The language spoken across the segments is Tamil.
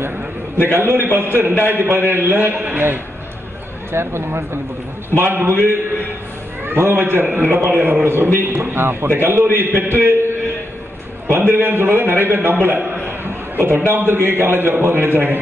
வச்சிங்க இந்த கல்லூரி ஃபர்ஸ்ட் ரெண்டாயிரத்தி பதினேழுல மாண்புமிகு முதலமைச்சர் எடப்பாடியார் அவர்கள் சொல்லி. இந்த கல்லூரி பெற்று வந்துருவேன்னு சொல்றதை நிறைய பேர் நம்பல. இப்போ தொண்டாமத்திற்கு காலேஜ் வரும்போது நினைச்சாங்க.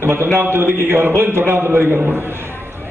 நம்ம தொண்டாமத்து வரைக்கும் வரும்போது தொண்டாமத்து வரைக்கும் வரும்போது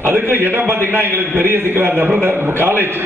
அதுக்கு இடம் பார்த்தீங்கன்னா எங்களுக்கு பெரிய சிக்கலாக இருந்தப்ப இந்த நம்ம காலேஜ்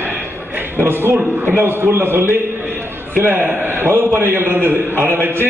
நம்ம ஸ்கூல் ரெண்டாவது ஸ்கூல்ல சொல்லி சில வகுப்பறைகள் இருந்தது. அதை வச்சு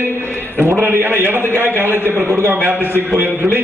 உடனடியான இடத்துக்காக காலேஜ் பேப்பர் கொடுக்காம வேற போயிருந்து சொல்லி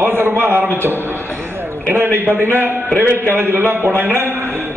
அவசரமா ஆரம்பிச்சோம். ஏன்னா இன்னைக்கு பாத்தீங்கன்னா பிரைவேட் காலேஜ்ல எல்லாம் போனாங்கன்னா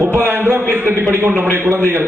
முப்பதாயிரம் ரூபாய் பீஸ் கட்டி படிக்கும் நம்முடைய குழந்தைகள்.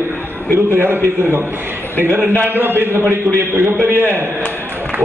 இருபத்தாயிரம் பீஸ் இருக்கும். இன்னைக்கு வெறும் ரெண்டாயிரம் ரூபாய் பீஸ்ல படிக்கக்கூடிய மிகப்பெரிய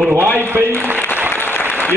ஒரு வாய்ப்பை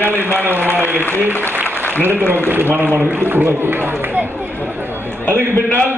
ஏழை மாணவ மாணவிகளுக்கு நடுத்தர மாணவ மாணவிகளுக்கு அதுக்கு பின்னால்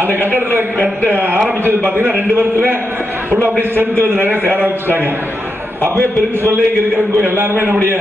அந்த கட்டடத்தில் கட்ட ஆரம்பிச்சது பார்த்தீங்கன்னா ரெண்டு வருஷத்துல உள்ள அப்படியே ஸ்ட்ரென்த் வந்து நிறைய சேர ஆரம்பிச்சிட்டாங்க. அப்பவே பிரின்சிபல் இங்க இருக்கிறவங்க எல்லாருமே நம்முடைய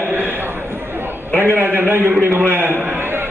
ரங்கராஜன் தான் இங்க இருக்கக்கூடிய நம்ம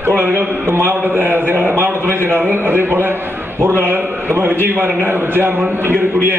தோழர்கள் மாவட்டத்தை மாவட்ட செயலாளர் மாவட்ட துணை செயலாளர் அதே போல பொருளாளர் நம்ம விஜயகுமார் நம்ம சேர்மன் இங்க இருக்கக்கூடிய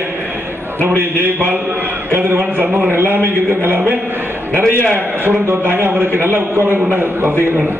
நம்முடைய ஜெயபால் கதிரவன் சண்முகன் எல்லாமே இங்க இருக்கிறவங்க எல்லாமே நிறைய ஸ்டூடெண்ட் வந்தாங்க. அவருக்கு நல்ல உட்கார வசதிகள்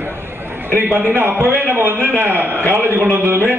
இன்னைக்கு பாத்தீங்கன்னா அப்பவே நம்ம வந்து நான் காலேஜ் கொண்டு வந்ததுமே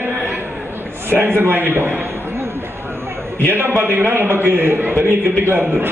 சாங்ஷன் வாங்கிட்டோம். இடம் பாத்தீங்கன்னா நமக்கு பெரிய கிரிட்டிக்கலா இருந்தது.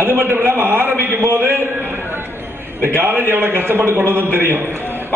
அது மட்டும் இல்லாம ஆரம்பிக்கும் போது இந்த காலேஜ் எவ்வளவு கஷ்டப்பட்டு கொண்டதுன்னு தெரியும்.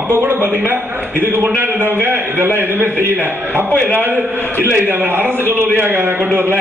அப்ப கூட பாத்தீங்கன்னா இதுக்கு முன்னாடி இருந்தவங்க இதெல்லாம் எதுவுமே செய்யல. அப்ப ஏதாவது இல்ல இது அரசு கல்லூரியாக கொண்டு வரல.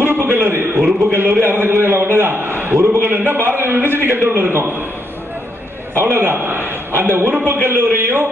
உறுப்பு கல்லூரி. உறுப்பு கல்லூரி அரசு கல்லூரி ஒண்ணுதான். உறுப்பு கல்லூரினா பாரத யூனிவர்சிட்டி கண்ட்ரோல் இருக்கும். அவ்வளவுதான். அந்த உறுப்பு கல்லூரியும்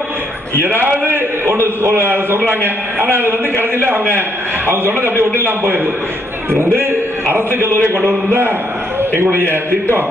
ஏதாவது ஒண்ணு சொல்றாங்க. ஆனா அது வந்து கடைசியில அவங்க அவங்க சொன்னது அப்படி ஒண்ணு இல்லாம போயிருது. இது வந்து அரசு கல்லூரியை கொண்டு வரணும் தான் எங்களுடைய திட்டம்.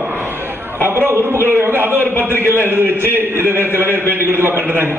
அப்புறம் உறுப்பு வந்து அது ஒரு பத்திரிகையில எழுதி வச்சு இதை சில பேர் பேட்டி கொடுத்து பண்றாங்க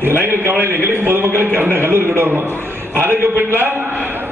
இதெல்லாம் எங்களுக்கு கவலை இல்லை. எங்களுக்கு பொதுமக்களுக்கு அந்த கல்லூரி கொண்டு வரணும். அதுக்கு பின்னால்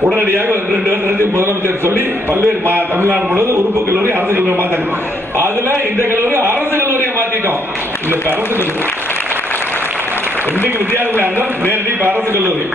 உடனடியாக ஒரு ரெண்டு வருஷத்துக்கு முதலமைச்சர் சொல்லி பல்வேறு மா- தமிழ்நாடு முழுவதும் உறுப்பு கல்லூரி அரசு கல்லூரி மாத்தாங்க அதுல இந்த கல்லூரி அரசு கல்லூரியை மாத்திட்டோம். இந்த அரசு கல்லூரி. ரெண்டுக்கு வித்தியாசம் நேரடி இப்ப அரசு கல்லூரி.